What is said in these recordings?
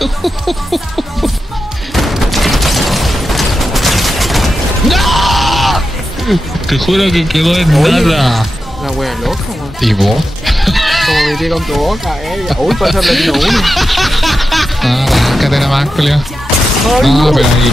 Te juro que quedó en nada. La wea loca, weón. ¿Y vos? Como me con tu boca, eh. Uy, pasa platino uno. Ah, la más, Julio. No, no. pero ahí.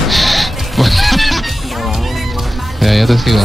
Ya, yo te sigo.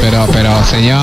Pero, pero, señor.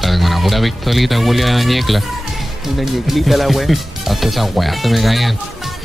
Tengo una pura pistolita, Julia ñecla. Una ñeclita la wea. Hasta esas weas se me caían.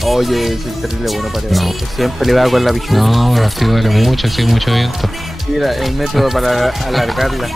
Oye, soy terrible bueno para No. Siempre le va con la pichula. No, pero así duele mucho, así mucho viento. Mira, el método para alargarla.